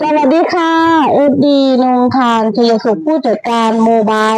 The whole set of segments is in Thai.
สวัสดีค่ะเอฟดีนงคารชัยสุขผู้จัดการโมบาย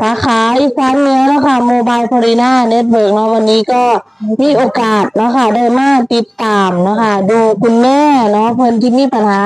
สาขาอีสานเหนือแล้วค่ะโมบายพอรีนาเน็ตเวิร์กเนาะวันนี้ก็มีโอกาสเนาะค่ะได้มาติดตามเนาะค่ะดูคุณแม่เนาะเพิ่นที่มีปัญหา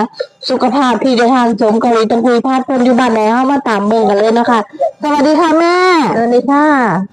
สุขภาพที่จะทานสมเกาหลีตังคุยพาดเพิ่นอยู่บ้านไหนเฮามาตามเบิ่งกันเลยเนาะค่ะสวัสดีค่ะแม่สวัสดีค่ะ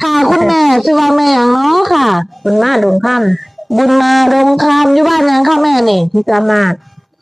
ค่ะคุณแม่ชื่อว่าแม่หยังเนาะค่ะคุณมาดุงค่บุญมาดงคามอยู่บ้านหยังค่ะแม่นี่ำที่สามาร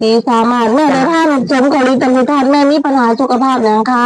ถที่สามารถแม่ในท่านสมเกาหลีตังคุยพาดแม่มีปัญหาสุขภาพหยังคะ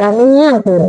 การไม่เงี้ยงขึ้น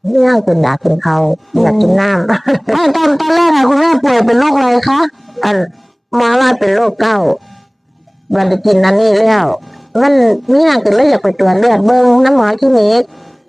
ไม่เงี้ยงขึ้นอยากกินเขาวอยากกินน้ไม่ตอนตอนแรกอะคุณแม่ป่วยเป็นโรคอะไรคะำอันหมอว่าเป็นโรคเก้าวันจะกินนั่นนี่แล้ว มันเงี้ยงขึ้นแล้วอยากไปตรวจเลือดเบิ้งน้ำหมอคลินิก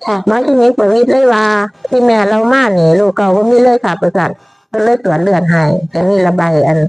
ค่ะหมอคลินิกประวิตรเลยว่าที่แม่เรามาหนีลูกเก่าก็มีเลยค่ะประสาทก็เลยตรวจเลือดให้แต่นี่ระบายอัน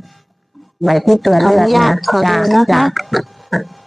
ใบที่ตรวจเลือดขออนุญาตขอดูจ้านะคะจ้า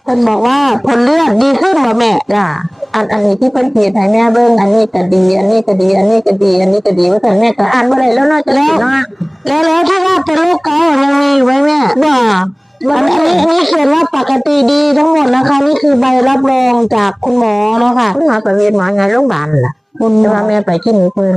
เพิ่นบอกว่าผลเลือดดีขึ้นเหรอแม่จ้าอันอันนี้ที่เพิ่นขีดให้แม่เบิ้งอันนี้ก็ดี อันนี้ก็ดี อันนี้ก็ดี อันนี้ก็ดีว่าแต่แม่ก็อ่านบ่ได้แล้วเนาะจะได้เนาะแล้วแล้วที่ว่าเป็นโรคเกาต์ยังมีอยู่ไหมแม่บ่อันนี้อันนี้เขียนว่าปกติดีทั้งหมดนะคะ นี่คือใบรับรองจากคุณหมอเนาะค่ะคุณหมอประเวศหมอไงโรงพยาบาลล่ะคุณหมแต่อว่าแม่ไปที่นี่เพิ่น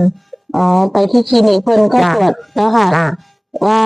อ๋อไปที่คลินิกเพิ่นก็จ้ะตรวจแล้วค่ะจ้า ว่า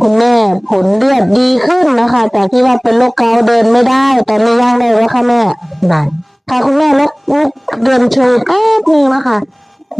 คุณแม่ผลเลือดดีขึ้นนะคะจากที่ว่าเป็นโรคเกาต์เดินไม่ได้ ตอนนี้ย่างได้แล้วค่ะแม่ได้ค่ะคุณแม่ลกลุกเดินโชว์แป๊บนึงนะคะ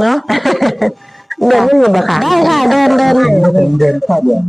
เนาะเดินไม่มีบ่ค่ะได้ค่ะ เดินเดินเดินเข้าเดือน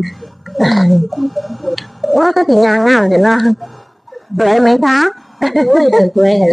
ว่าก็สิยางงามสิเนาะสวยไหมคะสวย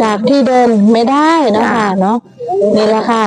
จากที่เดินไม่ได้นะคะเนาะนี่แหละค่ะ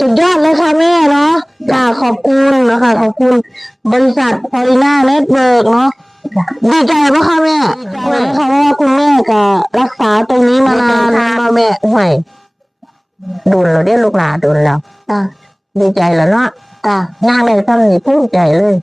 สุดยอดเลยค่ะแม่เนาะค่ะขอบคุณนะคะขอบคุณบริษัทพอลิน่าเน็ตเวิร์กเนาะดีใจปะคะแม่ดีใจนะคะเพราะว่าคุณแม่ก็รักษาตรงนี้มานานมาแม่ห่วยดุนเราเรียกลูกหลานดุนแล้วจ้ะดีใจแล้วเนาะจ้ะย่างเลยซ้ำนี่ภูมิใจเลย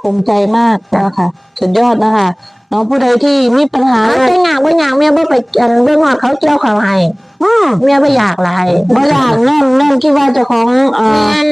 ภูมิใจมากนะคะสุดยอดนะคะน้องผู้ใดที่มีปัญหาเอาโรคแต่ยางบ่ยางแม่บ่ ไปอันเบิ่งว่าเขาเจียวเขาให้อืมแม่บ่อยากหลายบางอย่างนั่นนั่นคิดว่าเจ้าของเอ่อแม่น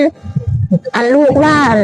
อันลูกว่าอัน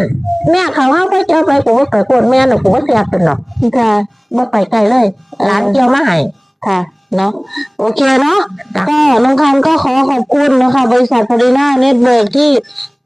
แม่เขาเอาไปเจียวไปกูบ่ไปโกดแม่หรอกกูบ่เสียเป็นหรอกค่ะ บ่ไปไกลเลยหลานเจียวมาให้ ค่ะเนาะโอเคเนาะจ้ะ ก็น้องคันก็ขอขอบคุณนะคะ บริษัทพาริน่าเน็ตเวิร์กที่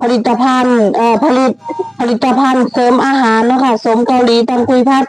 ผลิตภัณฑ์เอ่อผลิตผลิตภัณฑ์เสริมอาหารเนาะค่ะสมเกาหลีตังคุยพัด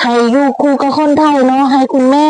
ให้อยู่คู่กับคนไทยเนาะให้คุณแม่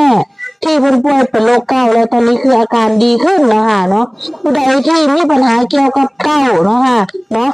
ที่เพิ่นป่วยเป็นโรคเก้าต์แล้วตอนนี้คืออาการดีขึ้นเนาะค่ะเนาะผู้ใดที่มีปัญหาเกี่ยวกับเก้าต์เนาะค่ะเนาะ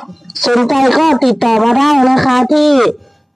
สนใจก็ติดต่อมาได้นะคะที่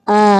อ่อ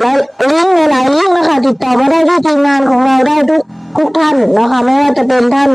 และลิงก์หลายลิงก์นะคะติดต่อมาได้ที่ทีมงานของเราได้ทุกทุกท่านนะคะไม่ว่าจะเป็นท่าน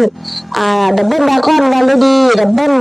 อ่าดับเบิลดากอนวันฤดีดับเบิล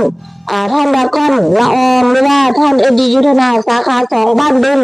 อ่าท่านดากอนละอองหรือว่าท่านเอ็ดดียุทธนาสาขาสองบ้านดึง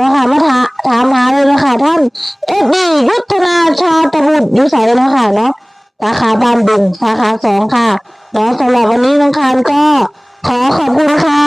นะคะมาถามหาเลย คะท่านเอ็ดดี้ยุทธนาชาตบุตรอยู่ใส่นะคะเนาะสาขาบ้านดึงสาขาสองค่ะเนาะสำหรับวันนี้น้องคานก็ขอขอบคุณค่ะ